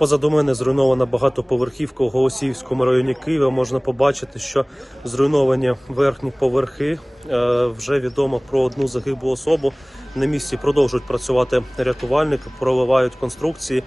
Позаду мене зруйнована багатоповерхівка у Голосіївському районі Києва. Можна побачити, що зруйновані верхні поверхи. Е, Вже відомо про одну загиблу особу. На місці продовжують працювати рятувальники, проливають конструкції.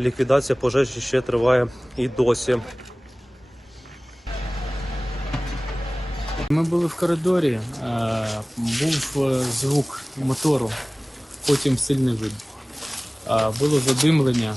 Ліквідація пожежі ще триває і досі. Ми були в коридорі, е, був е, звук мотору, потім сильний вибух. Було задимлення.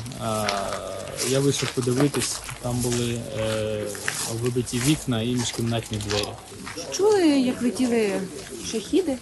Е, Я вийшов подивитись, там були е, вибиті вікна і міжкімнатні двері. Чули, як летіли шахіди.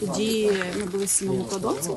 Тоді ми були з самому кладовці.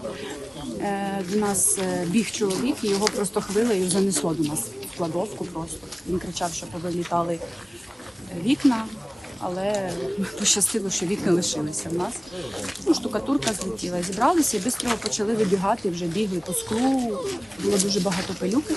Е, До нас е, біг чоловік, і його просто хвилею занесло до нас в кладовку. Просто він кричав, що повилітали вікна, але пощастило, що вікна лишилися в нас. Ну, штукатурка злетіла. Зібралися і швидко почали вибігати, вже бігли по склу. Було дуже багато пилюки.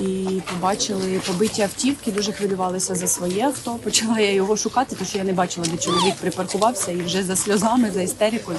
І побачили побиті автівки, дуже хвилювалися за своє авто. Почала я його шукати, тому що я не бачила, де чоловік припаркувався, і вже за сльозами, за істерикою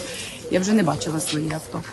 я вже не бачила своє авто.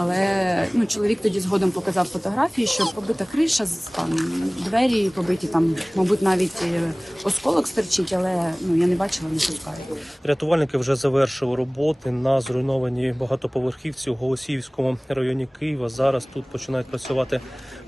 Але ну, чоловік тоді згодом показав фотографії, що побита криша, з- там двері побиті, там, мабуть, навіть е, осколок стерчить, але ну я не бачила, не пускаю. Рятувальники вже завершили роботи на зруйнованій багатоповерхівці у Голосіївському районі Києва. Зараз тут починають працювати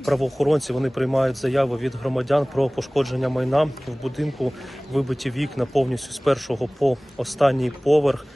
правоохоронці. Вони приймають заяви від громадян про пошкодження майна в будинку. Вибиті вікна повністю з першого по останній поверх.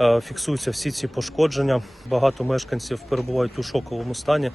Е, Фіксуються всі ці пошкодження. Багато мешканців перебувають у шоковому стані.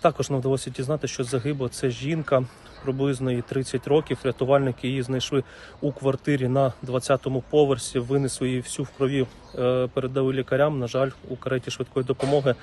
Також нам вдалося дізнати, що загибла це жінка приблизно їй 30 років. Рятувальники її знайшли у квартирі на 20-му поверсі. Винесли її всю в крові, е, передали лікарям. На жаль, у кареті швидкої допомоги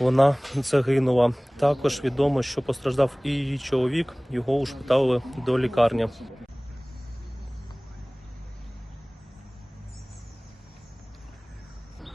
вона загинула. Також відомо, що постраждав і її чоловік. Його ушпитали до лікарні.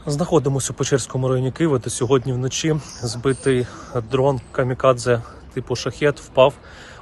Знаходимося у Печерському районі Києва, де сьогодні вночі збитий дрон камікадзе типу шахет впав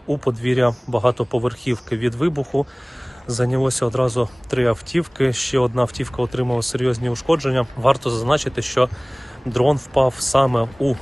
у подвір'я багатоповерхівки. Від вибуху зайнялося одразу три автівки. Ще одна автівка отримала серйозні ушкодження. Варто зазначити, що дрон впав саме у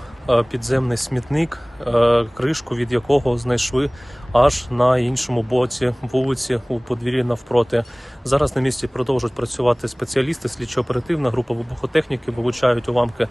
підземний смітник, е, кришку від якого знайшли аж на іншому боці вулиці у подвір'ї навпроти. Зараз на місці продовжують працювати спеціалісти, слідчо-оперативна група вибухотехніки вилучають уламки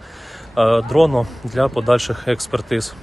е, дрону для подальших експертиз.